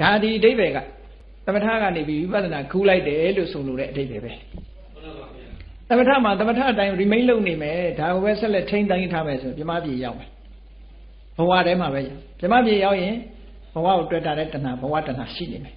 ဒါဒီအဓိပ္ပာယ်ကသမထကနေပြီးဝိပဿနာခူးလိုက်တယ်လို့ဆိုလိုတဲ့အဓိပ္ပာယ်ပဲသမထမှာသမထအတိုင်း remain လုပ်နေမယ်ဒါကိုပဲဆက်လက်ထိန်းသိမ်းထားမယ်ဆိုပြမပြေရောက်မယ်ဘဝထဲမှာပဲပြမပြေရောက်ရင်ဘဝကိုတွေ့တာတဲ့တဏှာဘဝတဏှာရှိနေမယ်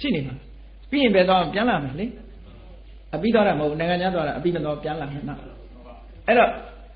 ရှိနေမှာပြီးရင်ပဲတော့ပြန်လာမယ်လေအပြီးတော့တာမဟုတ်နိုင်ငံခြားသွားတာအပြီးမတော့ပြန်လာမယ်နော်အဲ့တော့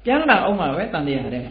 ပြန်လာအောင်မှာပဲတန်တရားတဲ့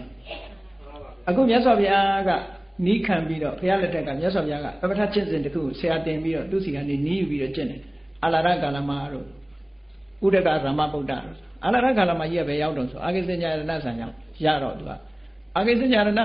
အခုမြတ်စွာဘုရားက နီးခံပြီးတော့ဘုရားလက်ထက်ကမြတ်စွာဘုရားကပပထကျင့်စဉ်တစ်ခုဆရာတင်ပြီးတော့သူစီကနေနီးယူပြီးတော့ကျင့်တယ်အာလာရကာလမှာတို့ဥဒကရမဗုဒ္ဓတို့အာလာရကာလမှာကြီးကပဲရောက်တော့ဆိုအာဂိစဉ္ညာရဏဆံကြောင့်ရတော့သူကအာဂိစဉ္ညာရဏ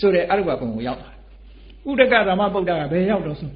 ဆိုတဲ့အရုပဘုံကိုရောက်တာဥဒကရမဗုဒ္ဓကဘယ်ရောက်တော့ဆို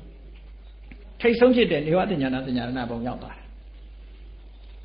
ထိတ်ဆုံးဖြစ်တဲ့နေဝတဉ္ညာနာတဉ္ညာရဏဘုံရောက်သွားတယ်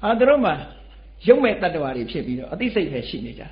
အာသူတို့မှာရုပ်မဲ့တတ္တဝါတွေဖြစ်ပြီးတော့အသိစိတ်ပဲရှိနေကြတယ်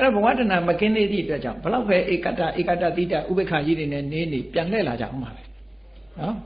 အဲ့တော့ဘဝတဏမကင်းသေးသည့်အတွက်ကြောင့်ဘလောက်ပဲဧကတဧကတတိတဥပ္ပခါကြီးတွေနဲ့နေနေပြန်လှည့်လာကြအောင်ပါပဲနော်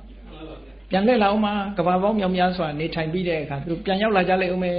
ပြန်လှည့်လာအောင်မှာကဘာပေါင်းမြောင်များစွာနေထိုင်ပြီးတဲ့အခါသူတို့ပြန်ရောက်လာကြလိမ့်ဦးမယ်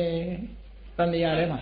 တန်တရားထဲမှာ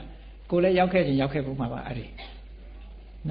ကိုလည်းရောက်ခဲ့ခြင်းရောက်ခဲ့ဖို့မှာပါအဲ့ဒီ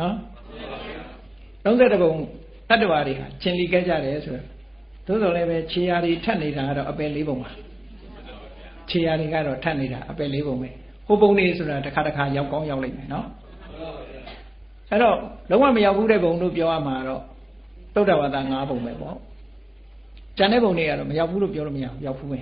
နော်30ပုံတတ္တဝါတွေဟာကျင်လီခဲ့ကြတယ်ဆိုတော့သို့တော်လည်းပဲခြေရာတွေထပ်နေတာကတော့အပယ်လေးပုံပါခြေရာတွေကတော့ထပ်နေတာအပယ်လေးပုံပဲဟိုပုံနေဆိုတာတစ်ခါတစ်ခါရောက်ကောင်းရောက်လိမ့်မယ်နော် အဲ့တော့လုံးဝမရောက်ဘူးတဲ့ဘုံတို့ပြောရမှာတော့တုတ်တဝါဒ၅ဘုံပဲပေါ့ကျန်တဲ့ဘုံတွေကတော့မရောက်ဘူးလို့ပြောလို့မရဘူးရောက်ဘူးပဲ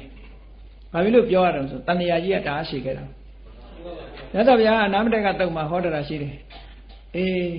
ဘာဖြစ်လို့ပြောရတော့ဆိုတဏှာကြီးကတအားရှိခဲ့တာမြတ်စွာဘုရားအနာမတက်ကတုတ်မှာဟောတာရှိတယ်အေး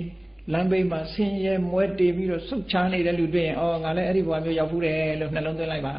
လမ်းဘေးမှာဆင်းရဲမွဲတေပြီးတော့စုတ်ချားနေတဲ့လူတွေ့ရင်အော်ငါလည်းအဲ့ဒီဘဝမျိုးရောက်ဘူးတယ်လို့နှလုံးသွင်းလိုက်ပါ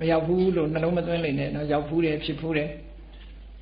မရောက်ဘူးလို့နှလုံးမသွင်းလိုက်နဲ့နော်ရောက်ဘူးတယ်ဖြစ်ဘူးတယ်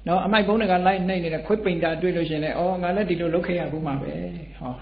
နော်အမိုက်ဘုံတွေကလိုက်နှိမ့်နေတဲ့ခွေးပိန်တာတွေ့လို့ရှင်လေအော်ငါလည်းဒီလိုလုပ်ခဲ့ရဘူးမှာပဲဟော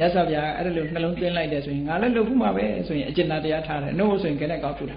ရသော်ဗျာအဲ့ဒါလိုနှလုံးသွင်းလိုက်တယ်ဆိုရင်ငါလည်းလုပ်ဘူးမှာပဲဆိုရင်အကျဉ်းတရားထားတယ်နှုတ်ဆိုရင်ကဲနဲ့ကောက်ထူတာ